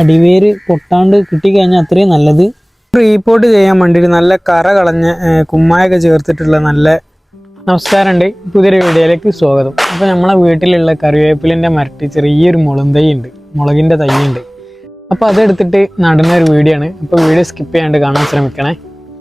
അടിവേര് പൊട്ടാണ്ട് കിട്ടിക്കഴിഞ്ഞാൽ അത്രയും നല്ലത്. റീപോർട്ട് ചെയ്യാൻ വേണ്ടിയിട്ട് നല്ല കറ കളഞ്ഞ കുമ്മായൊക്കെ ചേർത്തിട്ടുള്ള നല്ല നമസ്കാരം ഉണ്ട് പുതിയൊരു വീഡിയോയിലേക്ക് സ്വാഗതം. അപ്പോൾ നമ്മളെ വീട്ടിലുള്ള കറിവേപ്പിലിന്റെ മരട്ടി ചെറിയൊരു മുളം തൈ ഉണ്ട് മുളകിന്റെ തൈ ഉണ്ട് അപ്പോൾ അതെടുത്തിട്ട് നടുന്ന ഒരു വീഡിയോ ആണ്. അപ്പോൾ വീഡിയോ സ്കിപ്പ് ചെയ്യാണ്ട് കാണാൻ ശ്രമിക്കണേ.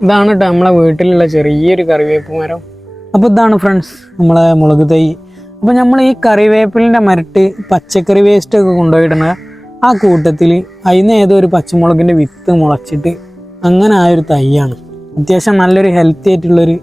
ഇതാണ് കേട്ടോ നമ്മളെ വീട്ടിലുള്ള ചെറിയൊരു കറിവേപ്പ് മരം. അപ്പോൾ ഇതാണ് ഫ്രണ്ട്സ് നമ്മളെ മുളക് തൈ. അപ്പോൾ നമ്മൾ ഈ കറിവേപ്പിലിന്റെ മരട്ട് പച്ചക്കറി വേസ്റ്റ് ഒക്കെ കൊണ്ടുപോയിടുന്ന ആ കൂട്ടത്തിൽ അതിന് ഏതോ ഒരു പച്ചമുളകിന്റെ വിത്ത് മുളച്ചിട്ട് അങ്ങനെ ആ ഒരു തൈയാണ്. അത്യാവശ്യം നല്ലൊരു ഹെൽത്തി ആയിട്ടുള്ളൊരു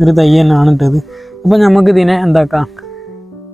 ഒരു തൈ തന്നെയാണ് ഇട്ടത് അപ്പോൾ നമുക്ക് ഇതിനെ എന്താക്കാം?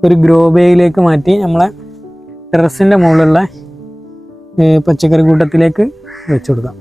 ഒരു ഗ്രോ ബേയിലേക്ക് മാറ്റി നമ്മളെ ടെറസിന്റെ മുകളിലുള്ള പച്ചക്കറി കൂട്ടത്തിലേക്ക് വെച്ചു കൊടുക്കാം.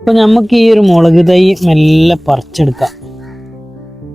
അപ്പോൾ നമുക്ക് ഈ ഒരു മുളക് തൈ മെല്ലെ പറിച്ചെടുക്കാം.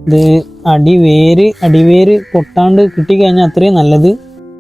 ഇത് അടിവേര് അടിവേര് പൊട്ടാണ്ട് കിട്ടിക്കഴിഞ്ഞാൽ അത്രയും നല്ലത്.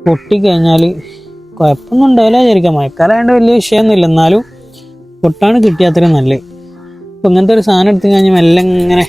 പൊട്ടിക്കഴിഞ്ഞാൽ കുഴപ്പമൊന്നും ഉണ്ടാവില്ല വിചാരിക്കാം. മഴക്കാലമായതുകൊണ്ട് വലിയ വിഷയമൊന്നുമില്ല. എന്നാലും പൊട്ടാണ് കിട്ടിയ അത്രയും നല്ലത്. അപ്പം ഇങ്ങനത്തെ ഒരു സാധനം എടുത്തു കഴിഞ്ഞാൽ മെല്ലെ ഇങ്ങനെ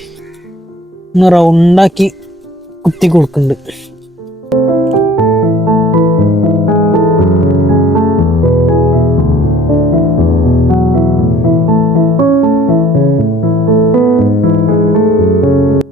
ഒന്ന് റൗണ്ടാക്കി കുത്തി കൊടുക്കുന്നുണ്ട്.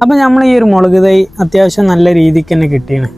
അപ്പം നമ്മൾ ഈ ഒരു മുളക് തൈ അത്യാവശ്യം നല്ല രീതിക്ക് തന്നെ കിട്ടിയാണ്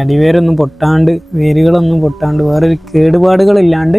അടിവേരൊന്നും പൊട്ടാണ്ട് വേരുകളൊന്നും പൊട്ടാണ്ട് വേറൊരു കേടുപാടുകളില്ലാണ്ട്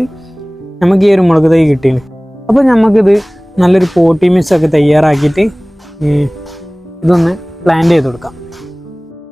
നമുക്ക് ഈ ഒരു മുളക് തൈ കിട്ടിയത് അപ്പോൾ നമുക്കിത് നല്ലൊരു പോട്ടി മിക്സ് ഒക്കെ തയ്യാറാക്കിയിട്ട് ഇതൊന്ന് പ്ലാന്റ് ചെയ്ത് കൊടുക്കാം.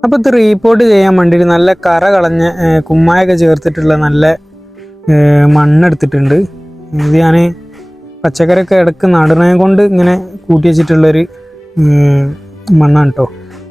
അപ്പോൾ ഇത് റീപോർട്ട് ചെയ്യാൻ വേണ്ടിയിട്ട് നല്ല കറ കളഞ്ഞ കുമ്മായൊക്കെ ചേർത്തിട്ടുള്ള നല്ല മണ്ണെടുത്തിട്ടുണ്ട് ഇത് ഞാൻ പച്ചക്കറിയൊക്കെ ഇടയ്ക്ക് നടണേ കൊണ്ട് ഇങ്ങനെ കൂട്ടി വെച്ചിട്ടുള്ളൊരു മണ്ണാണ് കേട്ടോ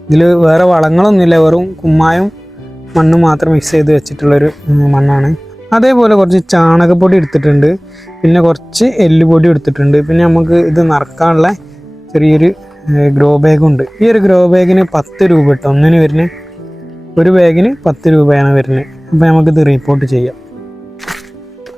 ഇതിൽ വേറെ വളങ്ങളൊന്നുമില്ല വെറും കുമ്മായും മണ്ണും മാത്രം മിക്സ് ചെയ്ത് വെച്ചിട്ടുള്ളൊരു മണ്ണാണ്. അതേപോലെ കുറച്ച് ചാണകപ്പൊടി എടുത്തിട്ടുണ്ട്. പിന്നെ കുറച്ച് എല്ലുപൊടി എടുത്തിട്ടുണ്ട്. പിന്നെ നമുക്ക് ഇത് നറക്കാനുള്ള ചെറിയൊരു ഗ്രോ ബാഗുണ്ട് ഈ ഒരു ഗ്രോ ബാഗിന് പത്ത് രൂപ ഇട്ട് ഒന്നിന് വരുന്നത് ഒരു ബാഗിന് പത്ത് രൂപയാണ് വരുന്നത്. അപ്പോൾ നമുക്കിത് റീപ്പോർട്ട് ചെയ്യാം.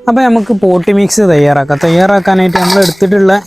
അപ്പോൾ നമുക്ക് പോട്ടി മിക്സ് തയ്യാറാക്കാം. തയ്യാറാക്കാനായിട്ട് നമ്മൾ എടുത്തിട്ടുള്ള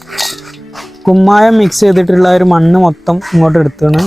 കുമ്മായം മിക്സ് ചെയ്തിട്ടുള്ള ഒരു മണ്ണ് മൊത്തം ഇങ്ങോട്ട് എടുത്താണ്.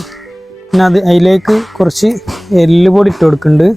പിന്നെ അത് അതിലേക്ക് കുറച്ച് എല്ലുപൊടി ഇട്ട് കൊടുക്കുന്നുണ്ട്.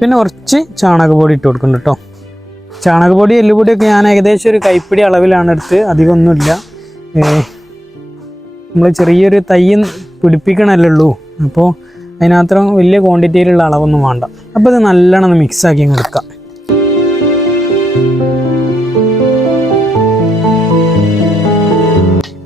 പിന്നെ കുറച്ച് ചാണകപ്പൊടി ഇട്ട് കൊടുക്കുന്നുണ്ട് കേട്ടോ ചാണകപ്പൊടി എല്ലുപൊടിയൊക്കെ ഞാൻ ഏകദേശം ഒരു കൈപ്പിടി അളവിലാണ് എടുത്ത്. അധികമൊന്നുമില്ല നമ്മൾ ചെറിയൊരു തൈ പിടിപ്പിക്കണല്ലേ ഉള്ളൂ. അപ്പോൾ അതിനകത്രം വലിയ ക്വാണ്ടിറ്റിയിലുള്ള അളവൊന്നും വേണ്ട. അപ്പോൾ ഇത് നല്ലോണം മിക്സാക്കി മിക്സ്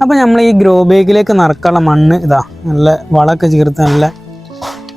അപ്പോൾ നമ്മൾ ഈ ഗ്രോ ബാഗിലേക്ക് നിറക്കാനുള്ള മണ്ണ് ഇതാ നല്ല വളമൊക്കെ ചേർത്ത് നല്ല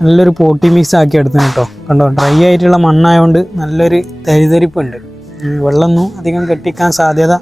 നല്ലൊരു പോട്ടി മിക്സ് ആക്കി എടുത്തു കേട്ടോ കണ്ടോ ഡ്രൈ ആയിട്ടുള്ള മണ്ണായതുകൊണ്ട് നല്ലൊരു തരിതരിപ്പുണ്ട്. വെള്ളമൊന്നും അധികം കെട്ടിക്കാൻ സാധ്യത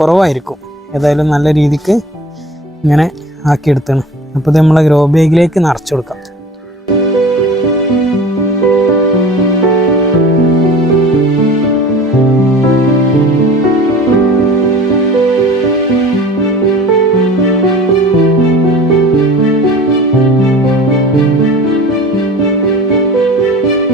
കുറവായിരിക്കും. ഏതായാലും നല്ല രീതിക്ക് ഇങ്ങനെ ആക്കിയെടുത്താണ് അപ്പോൾ നമ്മൾ ഗ്രോ ബാഗിലേക്ക് നിറച്ചു കൊടുക്കാം.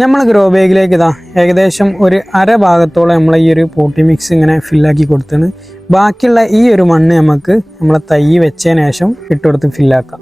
നമ്മൾ ഗ്രോ ബാഗിലേക്ക് ഇതാ ഏകദേശം ഒരു അര ഭാഗത്തോളം നമ്മൾ ഈ ഒരു പോട്ടി മിക്സ് ഇങ്ങനെ ഫില്ലാക്കി കൊടുത്താണ്. ബാക്കിയുള്ള ഈ ഒരു മണ്ണ് നമുക്ക് നമ്മളെ തൈ വെച്ചതിന് ശേഷം ഇട്ടുകൊടുത്ത് ഫില്ലാക്കാം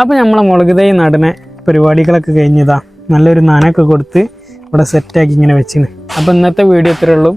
അപ്പോൾ നമ്മളെ മുളക് തൈ നടന പരിപാടികളൊക്കെ കഴിഞ്ഞതാ. നല്ലൊരു നനയൊക്കെ കൊടുത്ത് ഇവിടെ സെറ്റാക്കി ഇങ്ങനെ വെച്ചിന്. അപ്പോൾ ഇന്നത്തെ വീഡിയോ ഇത്രയേ ഉള്ളൂ.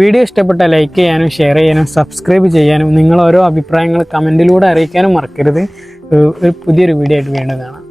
വീഡിയോ ഇഷ്ടപ്പെട്ട ലൈക്ക് ചെയ്യാനും ഷെയർ ചെയ്യാനും സബ്സ്ക്രൈബ് ചെയ്യാനും നിങ്ങൾ ഓരോ അഭിപ്രായങ്ങൾ കമന്റിലൂടെ അറിയിക്കാനും മറക്കരുത്. ഒരു പുതിയൊരു വീഡിയോ ആയിട്ട് വീണ്ടും കാണാം.